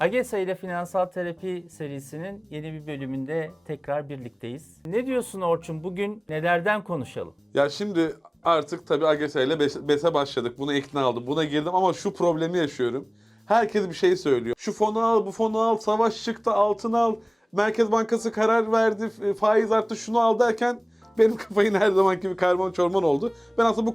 AGESA ile Finansal Terapi serisinin yeni bir bölümünde tekrar birlikteyiz. Ne diyorsun Orçun? Bugün nelerden konuşalım? Ya şimdi artık tabii AGS ile BES- BES'e başladık. Buna ikna aldım. Buna girdim ama şu problemi yaşıyorum. Herkes bir şey söylüyor. Şu fonu al, bu fonu al, savaş çıktı, altın al. Merkez Bankası karar verdi, faiz arttı, şunu al derken benim kafayı her zamanki gibi karman çorman oldu. Ben aslında bu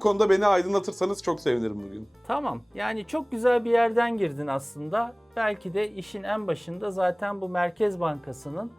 konuda beni aydınlatırsanız çok sevinirim bugün. Tamam. Yani çok güzel bir yerden girdin aslında. Belki de işin en başında zaten bu Merkez Bankası'nın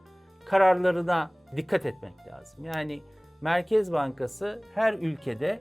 kararlarına dikkat etmek lazım. Yani Merkez Bankası her ülkede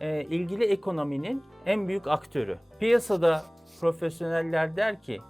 e, ilgili ekonominin en büyük aktörü. Piyasada profesyoneller der ki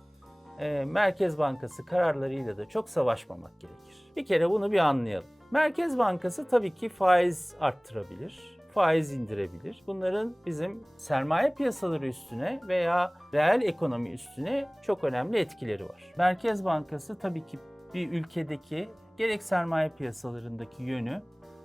e, Merkez Bankası kararlarıyla da çok savaşmamak gerekir. Bir kere bunu bir anlayalım. Merkez Bankası tabii ki faiz arttırabilir, faiz indirebilir. Bunların bizim sermaye piyasaları üstüne veya reel ekonomi üstüne çok önemli etkileri var. Merkez Bankası tabii ki bir ülkedeki gerek sermaye piyasalarındaki yönü,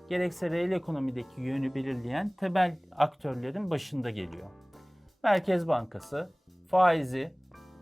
gerekse reel ekonomideki yönü belirleyen temel aktörlerin başında geliyor. Merkez Bankası faizi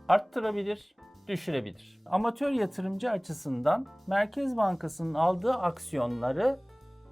arttırabilir, düşürebilir. Amatör yatırımcı açısından Merkez Bankası'nın aldığı aksiyonları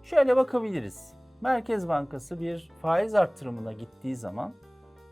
şöyle bakabiliriz. Merkez Bankası bir faiz arttırımına gittiği zaman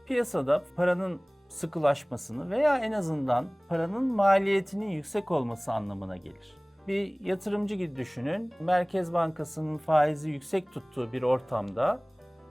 piyasada paranın sıkılaşmasını veya en azından paranın maliyetinin yüksek olması anlamına gelir. Bir yatırımcı gibi düşünün. Merkez Bankası'nın faizi yüksek tuttuğu bir ortamda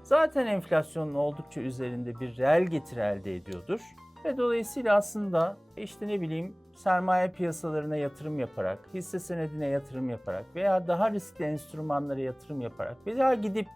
zaten enflasyonun oldukça üzerinde bir reel getiri elde ediyordur. Ve dolayısıyla aslında işte ne bileyim sermaye piyasalarına yatırım yaparak, hisse senedine yatırım yaparak veya daha riskli enstrümanlara yatırım yaparak veya gidip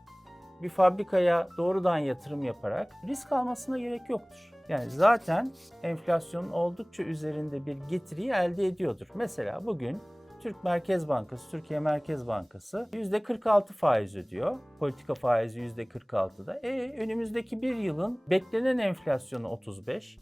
bir fabrikaya doğrudan yatırım yaparak risk almasına gerek yoktur. Yani zaten enflasyonun oldukça üzerinde bir getiriyi elde ediyordur. Mesela bugün Türk Merkez Bankası, Türkiye Merkez Bankası %46 faiz ödüyor. Politika faizi %46'da. E önümüzdeki bir yılın beklenen enflasyonu 35.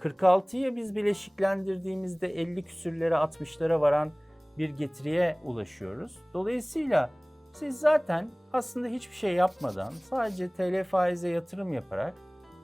46'yı biz bileşiklendirdiğimizde 50 küsürlere 60'lara varan bir getiriye ulaşıyoruz. Dolayısıyla siz zaten aslında hiçbir şey yapmadan sadece TL faize yatırım yaparak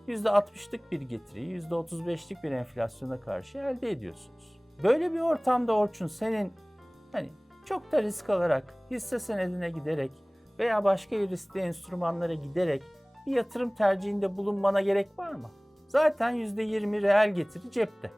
%60'lık bir getiriyi %35'lik bir enflasyona karşı elde ediyorsunuz. Böyle bir ortamda Orçun senin hani çok da risk alarak hisse senedine giderek veya başka riskli enstrümanlara giderek bir yatırım tercihinde bulunmana gerek var mı? Zaten %20 reel getiri cepte.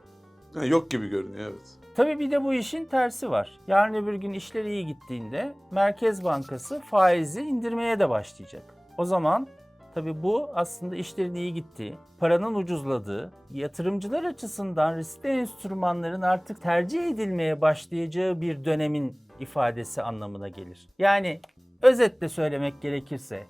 Ha, yok gibi görünüyor evet. Tabii bir de bu işin tersi var. Yarın öbür gün işler iyi gittiğinde Merkez Bankası faizi indirmeye de başlayacak. O zaman tabii bu aslında işlerin iyi gittiği, paranın ucuzladığı, yatırımcılar açısından riskli enstrümanların artık tercih edilmeye başlayacağı bir dönemin ifadesi anlamına gelir. Yani özetle söylemek gerekirse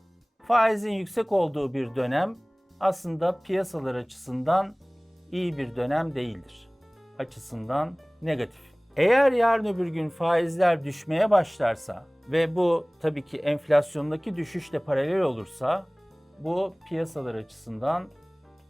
faizin yüksek olduğu bir dönem aslında piyasalar açısından iyi bir dönem değildir açısından negatif. Eğer yarın öbür gün faizler düşmeye başlarsa ve bu tabii ki enflasyondaki düşüşle paralel olursa bu piyasalar açısından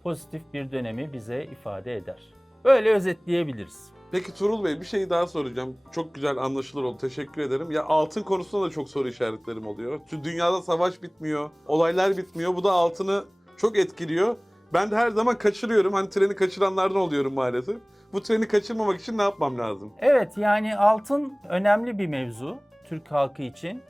pozitif bir dönemi bize ifade eder. Böyle özetleyebiliriz. Peki Turul Bey bir şey daha soracağım. Çok güzel anlaşılır oldu. Teşekkür ederim. Ya altın konusunda da çok soru işaretlerim oluyor. Çünkü dünyada savaş bitmiyor. Olaylar bitmiyor. Bu da altını çok etkiliyor. Ben de her zaman kaçırıyorum. Hani treni kaçıranlardan oluyorum maalesef. Bu treni kaçırmamak için ne yapmam lazım? Evet yani altın önemli bir mevzu Türk halkı için.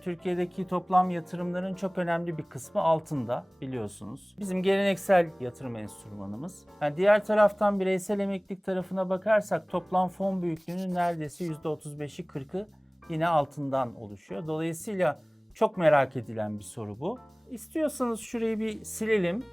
Türkiye'deki toplam yatırımların çok önemli bir kısmı altında biliyorsunuz. Bizim geleneksel yatırım enstrümanımız. Yani diğer taraftan bireysel emeklilik tarafına bakarsak toplam fon büyüklüğünün neredeyse %35'i 40'ı yine altından oluşuyor. Dolayısıyla çok merak edilen bir soru bu. İstiyorsanız şurayı bir silelim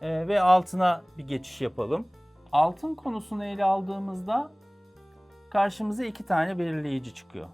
e, ve altına bir geçiş yapalım. Altın konusunu ele aldığımızda karşımıza iki tane belirleyici çıkıyor.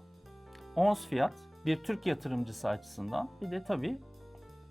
Ons fiyat bir Türk yatırımcısı açısından bir de tabii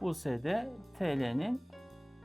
USD TL'nin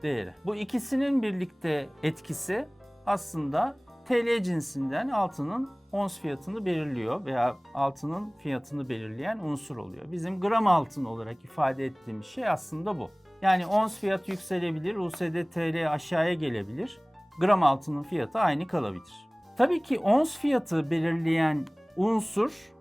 değeri. Bu ikisinin birlikte etkisi aslında TL cinsinden altının ons fiyatını belirliyor veya altının fiyatını belirleyen unsur oluyor. Bizim gram altın olarak ifade ettiğimiz şey aslında bu. Yani ons fiyat yükselebilir, USD TL aşağıya gelebilir. Gram altının fiyatı aynı kalabilir. Tabii ki ons fiyatı belirleyen unsur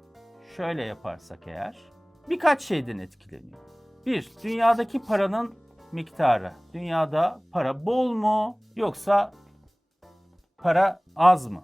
şöyle yaparsak eğer birkaç şeyden etkileniyor. Bir, dünyadaki paranın miktarı. Dünyada para bol mu yoksa para az mı?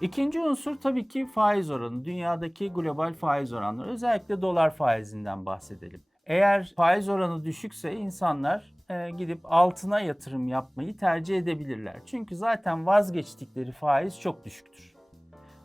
İkinci unsur tabii ki faiz oranı. Dünyadaki global faiz oranları. Özellikle dolar faizinden bahsedelim. Eğer faiz oranı düşükse insanlar e, gidip altına yatırım yapmayı tercih edebilirler. Çünkü zaten vazgeçtikleri faiz çok düşüktür.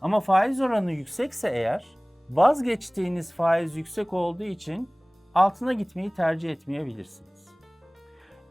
Ama faiz oranı yüksekse eğer vazgeçtiğiniz faiz yüksek olduğu için altına gitmeyi tercih etmeyebilirsiniz.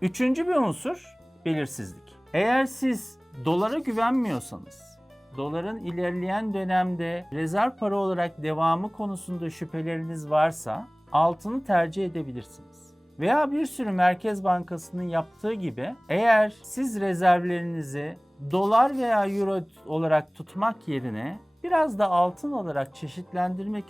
Üçüncü bir unsur belirsizlik. Eğer siz dolara güvenmiyorsanız, doların ilerleyen dönemde rezerv para olarak devamı konusunda şüpheleriniz varsa altını tercih edebilirsiniz. Veya bir sürü Merkez Bankası'nın yaptığı gibi eğer siz rezervlerinizi dolar veya euro olarak tutmak yerine biraz da altın olarak çeşitlendirmek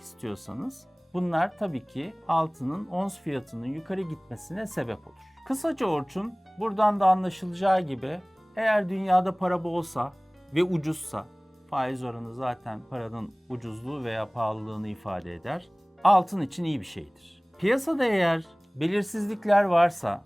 istiyorsanız bunlar tabii ki altının ons fiyatının yukarı gitmesine sebep olur. Kısaca Orçun buradan da anlaşılacağı gibi eğer dünyada para bolsa ve ucuzsa faiz oranı zaten paranın ucuzluğu veya pahalılığını ifade eder. Altın için iyi bir şeydir. Piyasada eğer belirsizlikler varsa,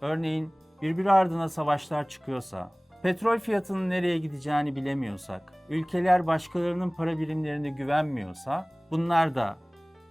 örneğin birbiri ardına savaşlar çıkıyorsa, petrol fiyatının nereye gideceğini bilemiyorsak, ülkeler başkalarının para birimlerine güvenmiyorsa bunlar da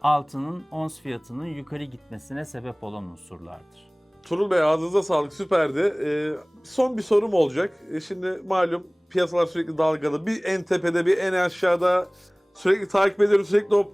altının ons fiyatının yukarı gitmesine sebep olan unsurlardır. Turul Bey ağzınıza sağlık süperdi. Ee, son bir sorum olacak. E, şimdi malum piyasalar sürekli dalgalı. Bir en tepede bir en aşağıda sürekli takip ediyoruz. Sürekli o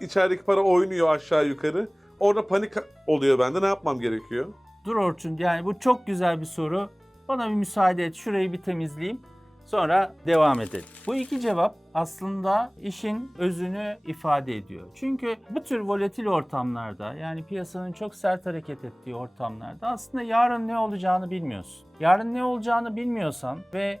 içerideki para oynuyor aşağı yukarı. Orada panik oluyor bende. Ne yapmam gerekiyor? Dur Orçun yani bu çok güzel bir soru. Bana bir müsaade et şurayı bir temizleyeyim. Sonra devam edelim. Bu iki cevap aslında işin özünü ifade ediyor. Çünkü bu tür volatil ortamlarda yani piyasanın çok sert hareket ettiği ortamlarda aslında yarın ne olacağını bilmiyorsun. Yarın ne olacağını bilmiyorsan ve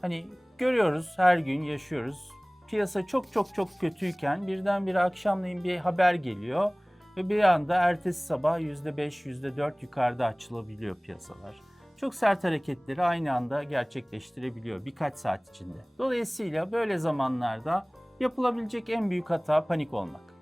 hani görüyoruz her gün yaşıyoruz. Piyasa çok çok çok kötüyken birdenbire akşamleyin bir haber geliyor ve bir anda ertesi sabah %5, %4 yukarıda açılabiliyor piyasalar. Çok sert hareketleri aynı anda gerçekleştirebiliyor birkaç saat içinde. Dolayısıyla böyle zamanlarda yapılabilecek en büyük hata panik olmak.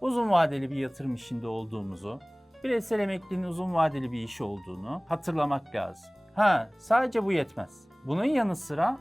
Uzun vadeli bir yatırım işinde olduğumuzu, bireysel emekliliğin uzun vadeli bir iş olduğunu hatırlamak lazım. Ha, sadece bu yetmez. Bunun yanı sıra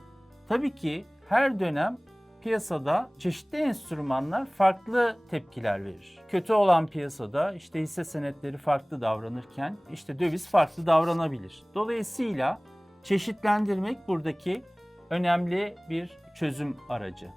tabii ki her dönem piyasada çeşitli enstrümanlar farklı tepkiler verir. Kötü olan piyasada işte hisse senetleri farklı davranırken işte döviz farklı davranabilir. Dolayısıyla çeşitlendirmek buradaki önemli bir çözüm aracı.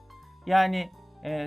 Yani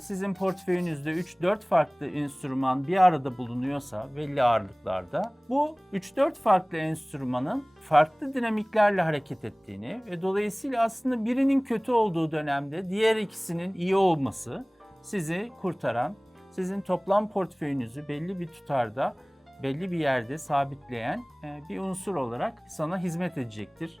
sizin portföyünüzde 3-4 farklı enstrüman bir arada bulunuyorsa belli ağırlıklarda bu 3-4 farklı enstrümanın farklı dinamiklerle hareket ettiğini ve dolayısıyla aslında birinin kötü olduğu dönemde diğer ikisinin iyi olması sizi kurtaran, sizin toplam portföyünüzü belli bir tutarda belli bir yerde sabitleyen e, bir unsur olarak sana hizmet edecektir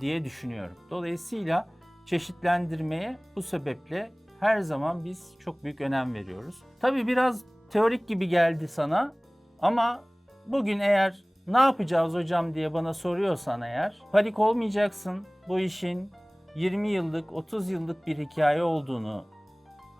diye düşünüyorum. Dolayısıyla çeşitlendirmeye bu sebeple her zaman biz çok büyük önem veriyoruz. Tabii biraz teorik gibi geldi sana ama bugün eğer ne yapacağız hocam diye bana soruyorsan eğer panik olmayacaksın. Bu işin 20 yıllık, 30 yıllık bir hikaye olduğunu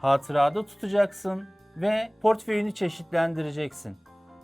hatırada tutacaksın ve portföyünü çeşitlendireceksin.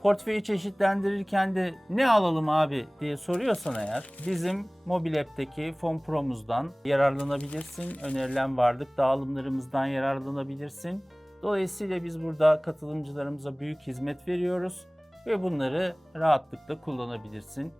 Portföyü çeşitlendirirken de ne alalım abi diye soruyorsan eğer bizim mobil app'teki Fon Pro'muzdan yararlanabilirsin. Önerilen varlık dağılımlarımızdan yararlanabilirsin. Dolayısıyla biz burada katılımcılarımıza büyük hizmet veriyoruz ve bunları rahatlıkla kullanabilirsin.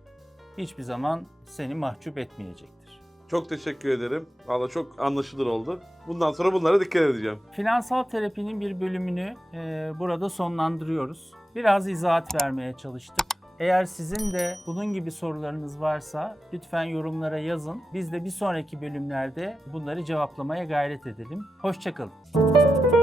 Hiçbir zaman seni mahcup etmeyecektir. Çok teşekkür ederim. Valla çok anlaşılır oldu. Bundan sonra bunlara dikkat edeceğim. Finansal terapinin bir bölümünü e, burada sonlandırıyoruz. Biraz izahat vermeye çalıştık. Eğer sizin de bunun gibi sorularınız varsa lütfen yorumlara yazın. Biz de bir sonraki bölümlerde bunları cevaplamaya gayret edelim. Hoşçakalın.